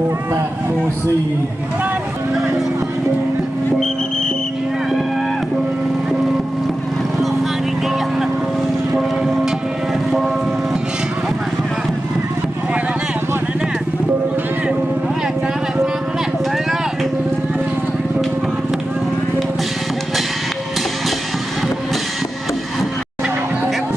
หมู่แปดหมู่สี่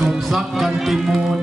ส่งซักกันติมูล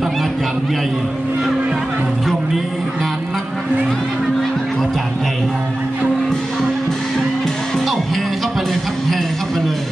ท่านอาจารย์ใหญ่ช่วงนี้งานนักอาจารย์ใหญ่เราเอ้าแห่เข้าไปเลยครับแห่เข้าไปเลย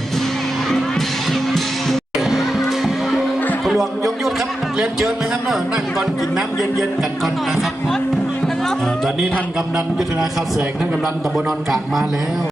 คุณหลวงยงยุทธครับเรียนเชิญนะครับเนอะนั่งก่อนกินน้ำเย็นๆกันก่อนนะครับเอ่อตอนนี้ท่านกำนันยุทธนาคาแสงท่านกำนันตำบลนอนกางมาแล้ว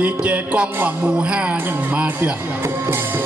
ดีเจกล้องว่าหมูห้ายังมาเตือน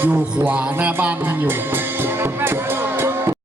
อยู่ขวาหน้าบ้านท่านอยู่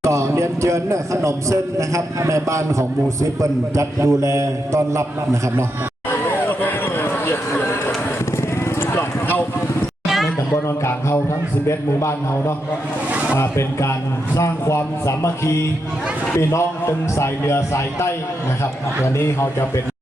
ต่อเรียนเชิญเนอขนมเส้นนะครับแม่บ้านของหมูซิเปิลจัดดูแลต้อนรับนะครับเนาะกล่องเขาในตำบลนอนกลางเขาทั้ง 11 หมู่บ้านเขาเนาะอ่าเป็นการสร้างความสามัคคีพี่น้องเป็นสายเหนือสายใต้นะครับวันนี้เขาจะเป็น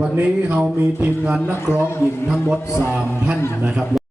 วันนี้เรามีทีมงานนักร้องหญิงทั้งหมด 3 ท่านนะครับ